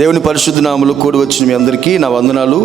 దేవుని పరిశుద్ధ నామలు కూడి వచ్చిన మీ అందరికీ నా వందనాలు.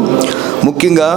ముఖ్యంగా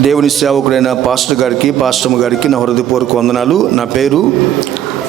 దేవుని సేవకుడైన పాస్టర్ గారికి పాస్టమ్ గారికి నా హృదయపూర్వక వందనాలు. నా పేరు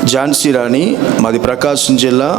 ఝాన్సీ రాణి మాది ప్రకాశం జిల్లా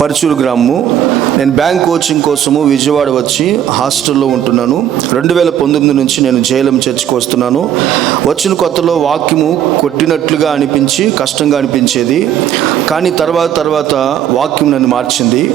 పరచూరు గ్రామము. నేను బ్యాంక్ కోచింగ్ కోసము విజయవాడ వచ్చి హాస్టల్లో ఉంటున్నాను. రెండు వేల పంతొమ్మిది నుంచి నేను జైలం చర్చికి వస్తున్నాను. వచ్చిన కొత్తలో వాక్యము కొట్టినట్లుగా అనిపించి కష్టంగా అనిపించేది. కానీ తర్వాత తర్వాత వాక్యం నన్ను మార్చింది.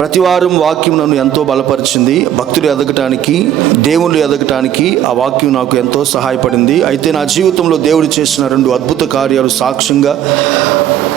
ప్రతివారం వాక్యం నన్ను ఎంతో బలపరిచింది. భక్తులు ఎదగటానికి దేవుళ్ళు ఎదగటానికి ఆ వాక్యం నాకు ఎంతో సహాయపడింది. అయితే నా జీవితంలో దేవుడు చేసిన రెండు అద్భుత కార్యాలు సాక్ష్యంగా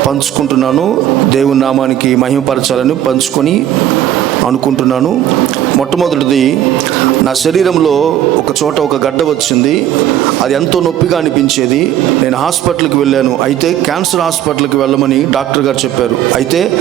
పంచుకుంటున్నాను. దేవుని నామానికి మహిమపరచాలని పంచుకొని అనుకుంటున్నాను. మొట్టమొదటిది నా శరీరంలో ఒక చోట ఒక గడ్డ వచ్చింది. అది ఎంతో నొప్పిగా అనిపించేది. నేను హాస్పిటల్కి వెళ్ళాను. అయితే క్యాన్సర్ హాస్పిటల్కి వెళ్ళమని డాక్టర్ గారు చెప్పారు. అయితే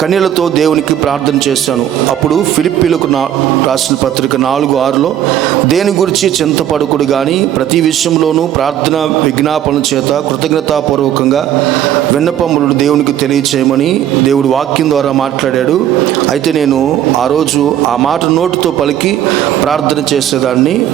కన్యలతో దేవునికి ప్రార్థన చేశాను. అప్పుడు ఫిలిప్పీలకు నా రాసిన పత్రిక నాలుగు ఆరులో దేని గురించి చింతపడకుడు కానీ ప్రతి విషయంలోనూ ప్రార్థన విజ్ఞాపన చేత కృతజ్ఞతాపూర్వకంగా విన్నపములను దేవునికి తెలియచేయమని దేవుడు వాక్యం ద్వారా మాట్లాడాడు. అయితే నేను ఆ రోజు ఆ మాట నోటితో పలికి ప్రార్థన ప్రార్థన చేసేదాన్ని.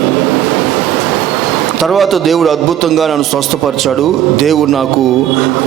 తర్వాత దేవుడు అద్భుతంగా నన్ను స్వస్థపరిచాడు. దేవుడు నాకు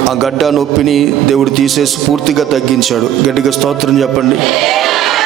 ఆ గడ్డ నొప్పిని దేవుడు తీసేసి పూర్తిగా తగ్గించాడు. గట్టిగా స్తోత్రం చెప్పండి.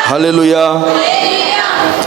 హలెలుయా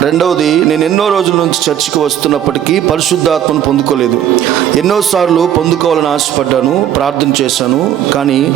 రెండవది నేను ఎన్నో రోజుల నుంచి చర్చికి వస్తున్నప్పటికీ పరిశుద్ధాత్మను పొందుకోలేదు. ఎన్నోసార్లు పొందుకోవాలని ఆశపడ్డాను ప్రార్థన చేశాను. కానీ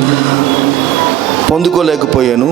పొందుకోలేకపోయాను.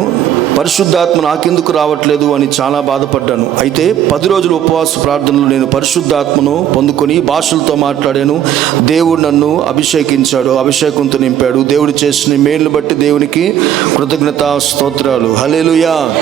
పరిశుద్ధాత్మ నాకెందుకు రావట్లేదు అని చాలా బాధపడ్డాను. అయితే పది రోజుల ఉపవాస ప్రార్థనలు నేను పరిశుద్ధాత్మను పొందుకొని భాషలతో మాట్లాడాను. దేవుడు నన్ను అభిషేకించాడు అభిషేకంతో నింపాడు. దేవుడు చేసిన మేలు బట్టి దేవునికి కృతజ్ఞత స్తోత్రాలు. హలేలుయా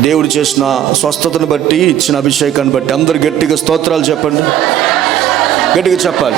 దేవుడు చేసిన స్వస్థతను బట్టి ఇచ్చిన అభిషేకాన్ని బట్టి అందరు గట్టిగా స్తోత్రాలు చెప్పండి. గట్టిగా చెప్పాలి.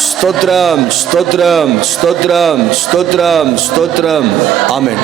Стотрам, стотрам, стотрам, стотрам, стотрам. Амен.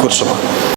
Куршова.